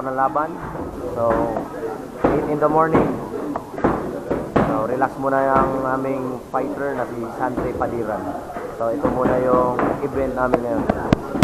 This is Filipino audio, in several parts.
araw ng laban. So, 8 in the morning. So, relax muna yung aming fighter na si Sante Padiran. So, ito muna yung event namin ngayon.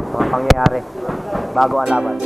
Mga pangyayari bago ang laban.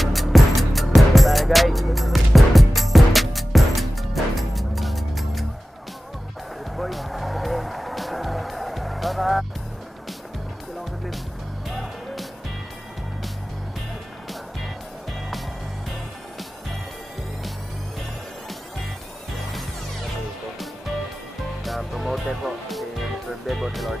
Promote po si Mr. Bebo de Lord.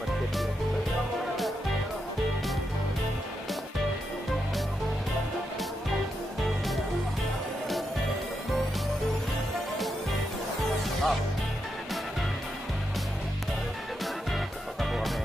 Maskit yun. Ah. Patapo kami.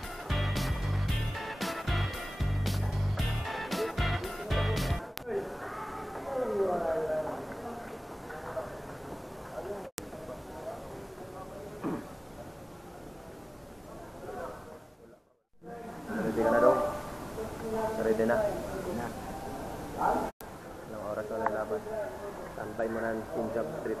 sampai menahan puncak trip.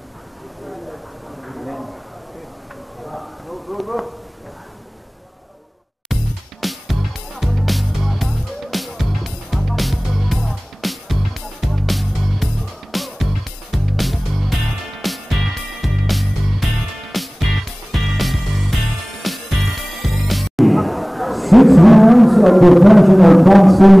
Professional boxing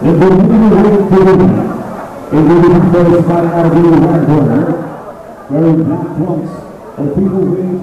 in the middleweight division. In the division first fighting out of one corner, wearing black trunks, a people weight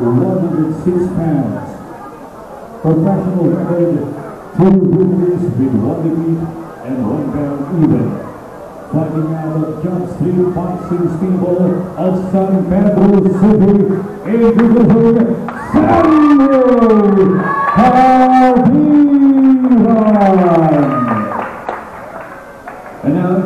106 pounds. Professional record, two victories with one defeat, and one down even. Fighting out of John Street Boxing Stable of San Pedro City, introducing Samuel Calderon.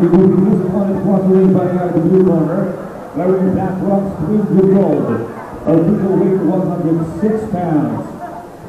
the group was unfortunately by uh, blue corner, Larry Black Rocks Queens the Gold. Official weight 106 pounds.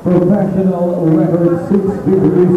Professional record six victories.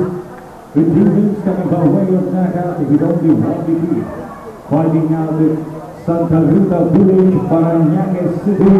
The two wins coming by way of knockout if you don't do one defeat. Fighting out the Santa Rita Village, Paranaque City,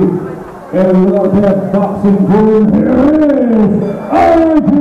El Lotte Boxing Boom. Here it is! RG!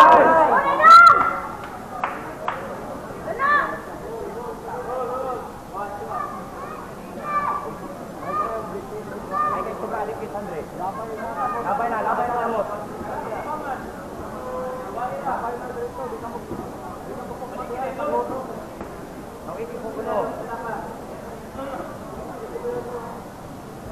Aye.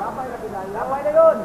Lapay lagi dah. Lapay dah, yun.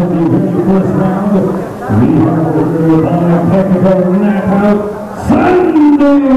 of the first round. We have the winner technical knockout, Sunday!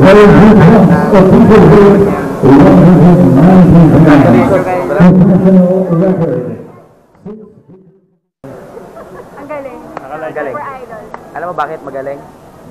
Well, you have people 190 pounds. Professional record. Ang galing. Ang galing. Super idol. Alam mo bakit magaling?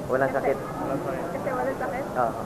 Walang sakit. Kasi wala sakit. Oo.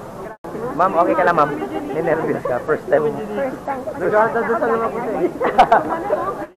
Ma'am, okay ka lang, ma'am? Ninervous ka. First time. First time. Nagkakata doon sa lumang puti.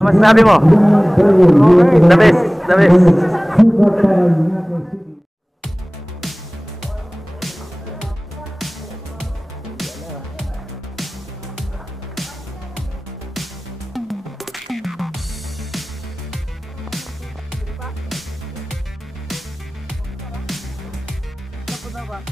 Masasabi mo? The best. The best. Nagpapasalamat.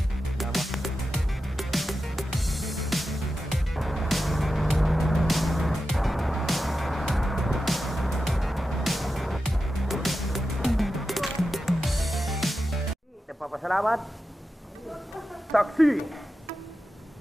Taxi!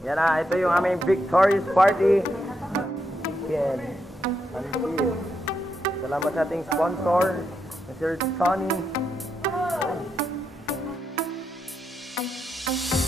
Yan na, ito yung aming victorious party. Antil. Salamat sa ating sponsor, Sir Tony. Thank you.